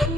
Alright,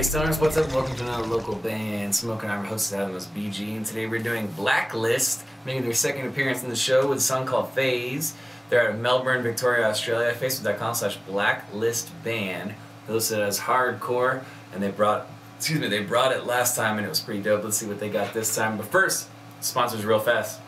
stoners, what's up? Welcome to another local band. Smoke and I'm host Adam was BG, and today we're doing Blacklist, making their second appearance in the show with a song called Phase. They're out of Melbourne, Victoria, Australia. Facebook.com slash blacklist band. They listed as hardcore, and they brought excuse me, they brought it last time and it was pretty dope. Let's see what they got this time. But first, sponsors real fast.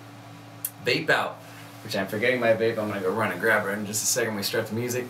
Vape Out, which I'm forgetting my vape. I'm gonna go run and grab it in just a second. We start the music.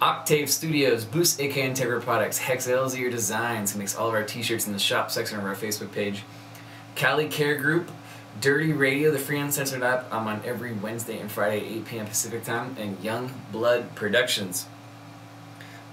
Octave Studios, Boost AK Integra Products, Hex Elzier Designs, who makes all of our t-shirts in the shop section of our Facebook page. Cali Care Group, Dirty Radio, the free uncensored app. I'm on every Wednesday and Friday at 8 p.m. Pacific time. And Young Blood Productions.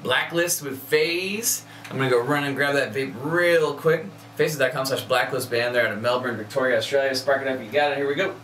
Blacklist with Phase. I'm gonna go run and grab that vape real quick. Facebook.com slash blacklist band. They're out of Melbourne, Victoria, Australia. Spark it up, you got it. Here we go.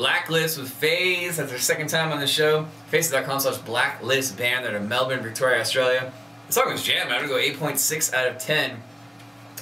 Blacklist with Phase. That's their second time on the show. Facebook.com slash blacklist band. They're of Melbourne, Victoria, Australia. The song was jammed. I'm gonna go 8.6 out of 10.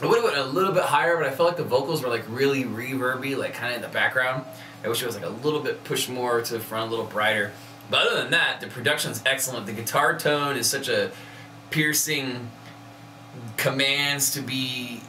I would have went a little bit higher, but I felt like the vocals were like really reverby, like kind of in the background. I wish it was like a little bit pushed more to the front, a little brighter. But other than that, the production's excellent. The guitar tone is such a piercing commands to be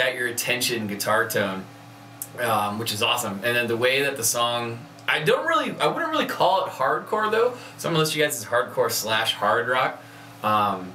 at your attention guitar tone, um, which is awesome. And then the way that the song, I don't really, I wouldn't really call it hardcore though. So I'm gonna list you guys as hardcore slash hard rock. Um,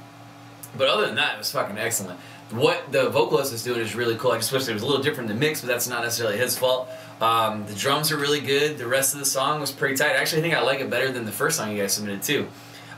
but other than that, it was fucking excellent. What the vocalist is doing is really cool. I just wish it was a little different in the mix, but that's not necessarily his fault. Um, the drums are really good. The rest of the song was pretty tight. Actually, I think I like it better than the first song you guys submitted too.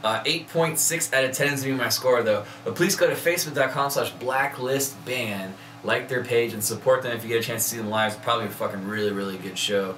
Uh, 8.6 out of 10 is gonna be my score though. But please go to facebook.com slash blacklistband, like their page, and support them if you get a chance to see them live. It's probably a fucking really, really good show.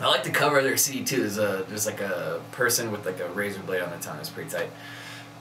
I like the cover of their CD too. There's a there's like a person with like a razor blade on their tongue. It's pretty tight.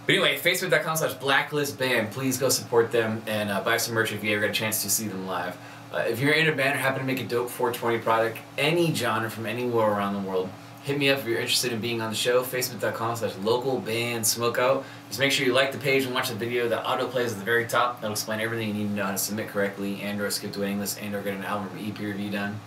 But anyway, facebook.com slash blacklist band. Please go support them and uh, buy some merch if you ever get a chance to see them live. Uh, if you're in a band or happen to make a dope 420 product, any genre from anywhere around the world, hit me up if you're interested in being on the show. Facebook.com slash local band smokeout. Just make sure you like the page and watch the video. that auto plays at the very top. That'll explain everything you need to know how to submit correctly and or skip to waiting list and or get an album or EP review done.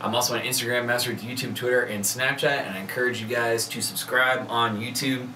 I'm also on Instagram, MassRoots YouTube, Twitter, and Snapchat, and I encourage you guys to subscribe on YouTube.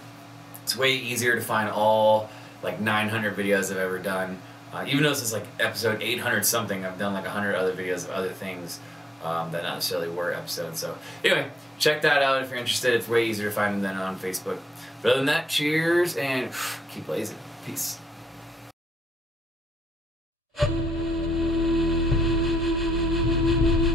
It's way easier to find all like 900 videos I've ever done. Uh, even though this is like episode 800 something, I've done like 100 other videos of other things um, that not necessarily were episodes. So anyway, check that out if you're interested. It's way easier to find them than on Facebook. But other than that, cheers and keep blazing. Peace.